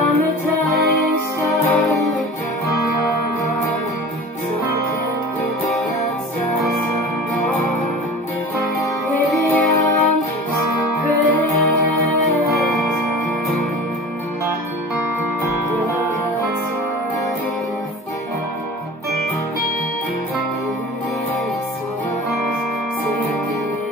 summertime.